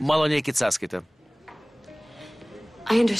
Malonėkit sąskaitą.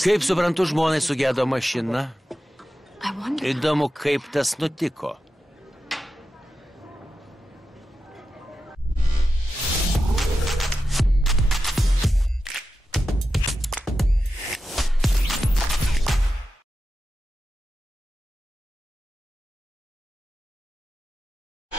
Kaip suprantu, žmonai sugedo mašina. Įdomu, kaip tas nutiko.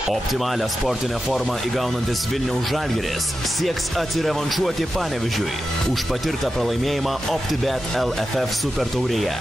Optimalią sportinę formą įgaunantis Vilniaus Žalgiris sieks atsirevanšuoti Panevežiui už patirtą pralaimėjimą OptiBet LFF Super taurėje.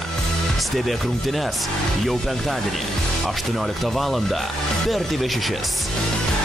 Stebėk rungtynes jau penktadienį 18 val. per TV6.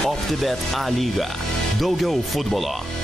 OptiBet A lyga. Daugiau futbolo.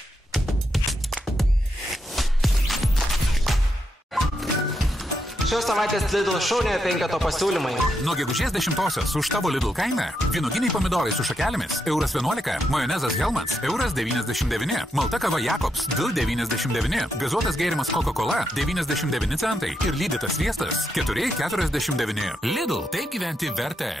Šios savaitės Lidl šauniojo penketo pasiūlymai. Nuo gegužės 10-osios už tavo Lidl kainą vinoginiai pomidorai su šakelėmis - euras 11, majonezas Helmans - euras 99, malta kava Jakobs - 2,99, gazuotas gėrimas Coca-Cola - 99 centai ir lydytas sviestas - 4,49. Lidl, taip gyventi vertę.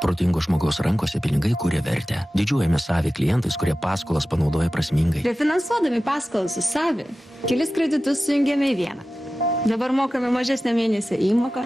Protingo žmogaus rankose pinigai kūrė vertę. Didžiuojame savi klientais, kurie paskolas panaudoja prasmingai. Refinansuodami paskolas su savi, kelis kreditus sujungėme į vieną. Dabar mokame mažesnę mėnesį įmoką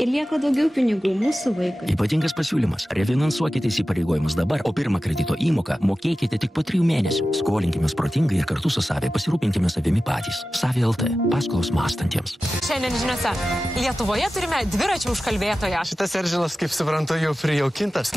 ir lieka daugiau pinigų mūsų vaikui. Ypatingas pasiūlymas. Refinansuokite įsipareigojimus dabar, o pirmą kredito įmoką mokėkite tik po trijų mėnesių. Skolinkime protingai ir kartu su savai pasirūpinkime savimi patys. Savi LT. Paskolos mąstantiems. Šiandien žiniuose. Lietuvoje turime dviračių užkalbėtoją. Šitas eržilas, kaip suprantu, jau prijaukintas.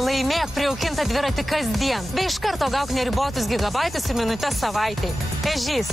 Laimėk prijaukintą dviratį kasdien. Bei iš karto gauk neribotus gigabaitus ir minutės savaitėj. Ežys.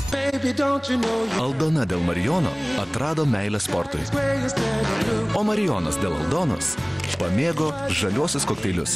Aldona dėl Marijono atrado meilę sportui. O Marijonas dėl Aldonos pamėgo žaliuosius kokteilius.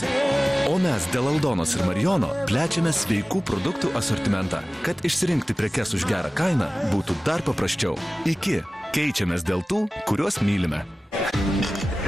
O mes dėl Aldonos ir Marijono plečiame sveikų produktų asortimentą, kad išsirinkti prekes už gerą kainą būtų dar paprasčiau. Iki keičiamės dėl tų, kuriuos mylime.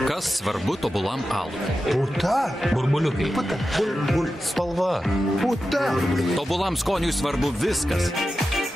Kas svarbu tobulam alui? Puta. Burbuliukai. Puta. Bul, bul. Spalva. Puta. Tobulam skoniui svarbu viskas.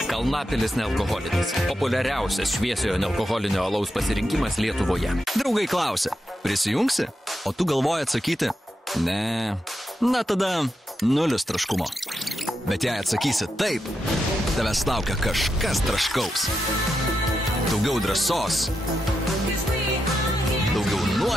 Kalnapilis nealkoholinis. Populiariausias šviesiojo nealkoholinio alaus pasirinkimas Lietuvoje. Draugai klausia, prisijungsi? O tu galvoji atsakyti? Ne. Na tada nulis traškumo. Bet jei atsakysi taip, tavęs laukia kažkas traškaus. Daugiau drąsos.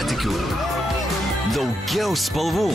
Daugiau nuotikių. Daugiau spalvų.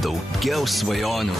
Daugiau svajonių.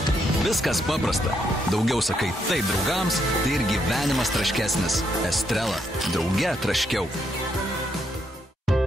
Viskas paprasta. Daugiau sakai taip draugams, tai ir gyvenimas traškesnis. Estrela. Drauge traškiau.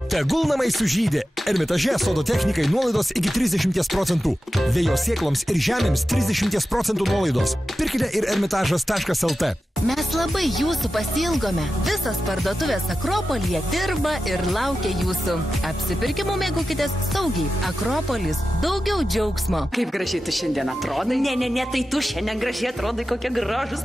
Tegul namai sužydė. Ermitaže sodo technikai nuolaidos iki 30 procentų. Vėjo sėkloms ir žemėms 30 procentų nuolaidos. Pirkite ir ermitažas.lt. Mes labai jūsų pasilgome. Visas parduotuvės Akropolyje dirba ir laukia jūsų. Apsipirkimų mėgaukitės saugiai. Akropolis - daugiau džiaugsmo. Kaip gražiai tu šiandien atrodai? Ne, ne, ne, tai tu šiandien gražiai atrodai, kokie gražus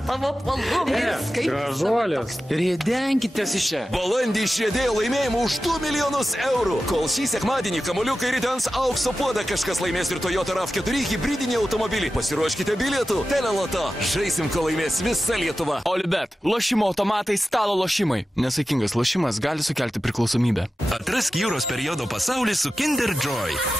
tavo apvalumai. Gražuolės. Rėdenkitės iš čia. Balandį išrėdėjo laimėjimų už 2 milijonus eurų. Kol šį sekmadienį kamoliukai ritens aukso puodą, kažkas laimės ir Toyota RAV4 hybridinį automobilį. Pasiruoškite bilietų. Teleloto. Žaisim, kol laimės visa Lietuva. Olibet. Lošimo automatai, stalo lošimai. Nesaikingas lošimas gali sukelti priklausomybę. Atrask jūros periodo pasaulį su Kinder Joy.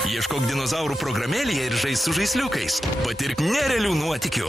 Ieškok dinozaurų programėlėje ir žais su žaisliukais. Patirk nerealių nuotikių.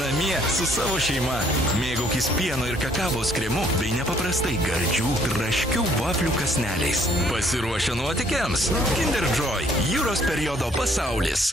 Namie su savo šeima. Mėgaukis pieno ir kakavos kremu bei nepaprastai gardžių traškių vaflių kasneliais. Pasiruošę nuotikiams. Kinder Joy. Jūros periodo pasaulis.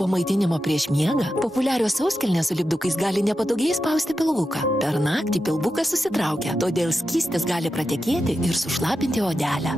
Po maitinimo prieš miegą populiarios sauskelnės su lipdukais gali nepatogiai spausti pilvuką. Per naktį pilvukas susitraukia, todėl skystis gali pratekėti ir sušlapinti odelę.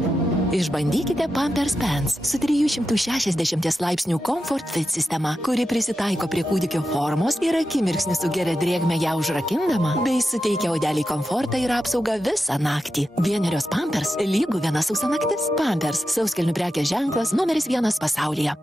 Išbandykite Pampers Pants su 360 laipsnių Comfort Fit sistema, kuri prisitaiko prie kūdikio formos ir akimirksnis sugeria drėgmę ją užrakindama, bei suteikia odeliai komfortą ir apsaugą visą naktį. Vienerios Pampers lygų viena sausa naktis. Pampers - sauskelnių prekės ženklas numeris vienas pasaulyje.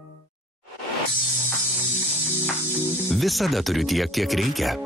Visada turiu tiek, kiek reikia.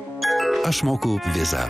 Aš moku vizą.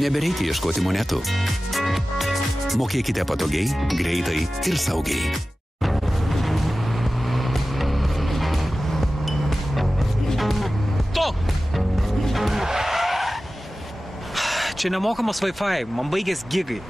Nebereikia ieškoti monetų. Mokėkite patogiai, greitai ir saugiai. To! Čia čia nemokamas Wi-Fi, man baigės gigai.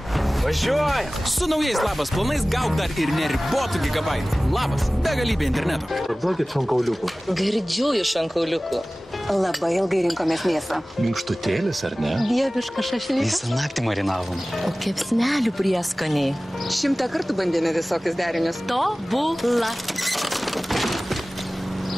Važiuoja! Su naujais labas planais gauk dar ir neribotų gigabaitų. Labas, begalybė interneto. Duokit šonkauliukų. Girdžiu iš ankauliukų. Labai ilgai rinkomės mėsą. Minkštutėlis, ar ne? Dieviška šašlykas. Visą naktį marinavom. O kepsnelių prieskoniai. Šimtą kartų bandėme visokius derinius. Tobula.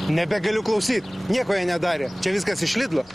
Nebegaliu klausyti. Nieko jie nedarė. Čia viskas iš Lidlo.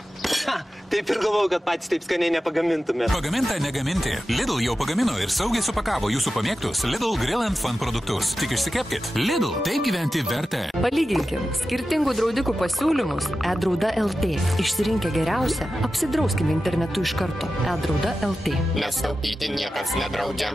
Taip ir galvojau, kad patys taip skaniai nepagamintume. Pagaminta negaminti. Lidl jau pagamino ir saugiai supakavo jūsų pamėgtus Lidl Grill and Fun produktus. Tik išsikepkit. Lidl, taip gyventi verta. Palyginkim skirtingų draudikų pasiūlymus e-drauda LT. Išsirinkę geriausią, apsidrauskime internetu iš karto. e-drauda LT. Nes taupyti niekas nedraudžia.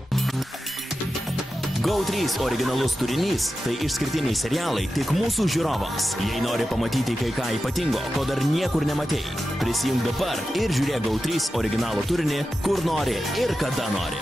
GO3 originalus turinys - tai išskirtiniai serialai tik mūsų žiūrovams. Jei nori pamatyti kai ką ypatingo, ko dar niekur nematėjai, prisijung dabar ir žiūrėk GO3 originalų turinį, kur nori ir kada nori.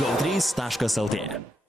go3.lt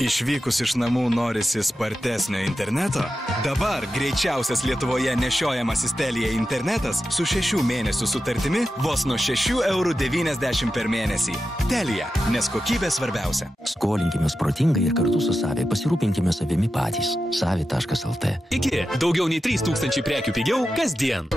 Išvykus iš namų norisi spartesnio interneto? Dabar greičiausias Lietuvoje nešiojamas Telija internetas su šešių mėnesių sutartimi vos nuo 6,90 eurų per mėnesį. Telija, nes kokybė svarbiausia. Skolinkime protingai ir kartu su savai pasirūpinkime savimi patys. savi.lt. Iki daugiau nei 3000 prekių pigiau kasdien.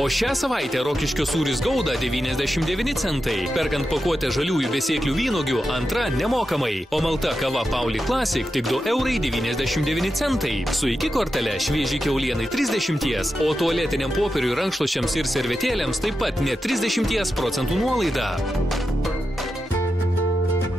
O šią savaitę Rokiškio sūris gauda 99 centai. Perkant pakuotę žaliųjų besėklių vynogių antra nemokamai. O malta kava Pauli Classic tik 2 eurai 99 centai. Su iki kortelė švieži keulienai 30, o tualetiniam popieriui, rankšluošiams ir servetėlėms taip pat net 30 procentų nuolaida.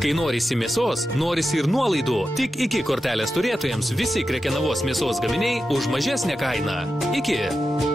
Kai norisi mėsos, norisi ir nuolaidų. Tik iki kortelės turėtojams visi krekenavos mėsos gaminiai už mažesnę kainą. Iki.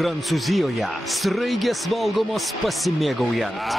Prancūzijoje sraigės valgomos pasimėgaujant.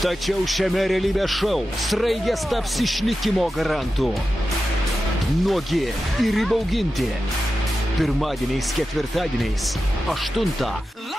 Tačiau šiame realybės šou sraigės taps išlikimo garantų. Nuogi ir įbauginti. Pirmadieniais, ketvirtadieniais, 8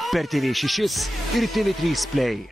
per TV6 ir TV3 Play.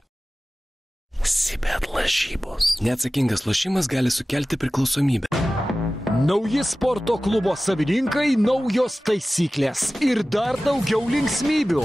Sibet lažybos. Neatsakingas lošimas gali sukelti priklausomybę. Nauji sporto klubo savininkai, naujos taisyklės ir dar daugiau linksmybių.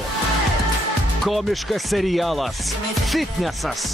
Komiškas serialas Fitnesas.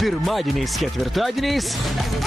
Pirmadieniais, ketvirtadieniais,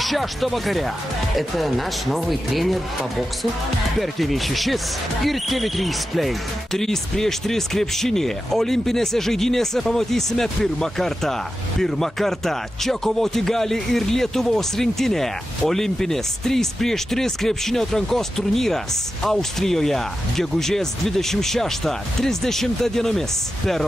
6 vakare. Это наш новый тренер по боксу. Per TV6 ir TV3 Play. 3 prieš 3 krepšinį olimpinėse žaidynėse pamatysime pirmą kartą. Pirmą kartą čia kovoti gali ir Lietuvos rinktinė. Olimpinis 3 prieš 3 krepšinio atrankos turnyras Austrijoje. Gegužės 26-30 dienomis per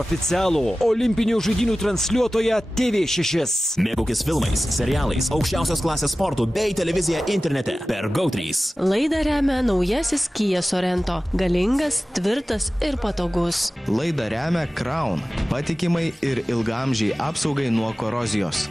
oficialų olimpinių žaidinių transliuotoją TV6. Mėgaukis filmais, serialais, aukščiausios klasės sportų bei televizija internete per GO3. Laidą remia naujasis Kia Sorento. Galingas, tvirtas ir patogus. Laidą remia Crown. Patikimai ir ilgamžiai apsaugai nuo korozijos.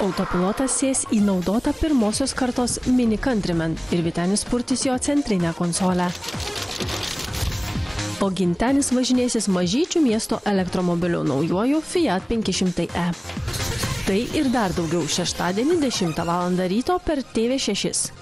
Autopilotas sės į naudotą pirmosios kartos Mini Countryman ir Vitenis purtys jo centrinę konsolę. O gintenis važinėsis mažyčių miesto elektromobiliu naujoju Fiat 500e. Tai ir dar daugiau šeštadienį 10 val. ryto per TV6.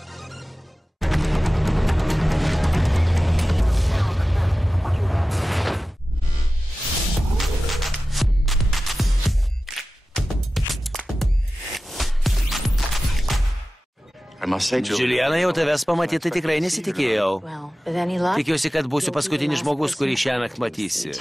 Žiuliana jau tavęs pamatyti tikrai nesitikėjau. Tikiuosi, kad būsiu paskutinis žmogus, kurį šią naktį matysi.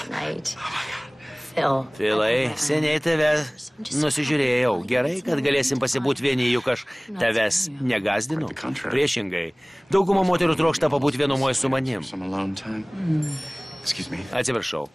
Filai, seniai tave nusižiūrėjau. Gerai, kad galėsim pasibūti vieni, juk aš tavęs negazdinu. Priešingai, dauguma moterų trokšta pabūti vienumoje su manim. Atsiprašau.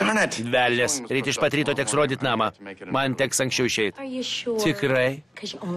Velės, ryt iš pat ryto teks rodyti namą. Man teks anksčiau išeiti. Tikrai?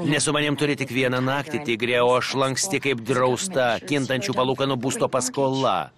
Nes su manim turi tik vieną naktį, tigrė, o aš lanksti kaip drausta, kintančių palūkanų būsto paskola.